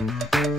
Mm-hmm.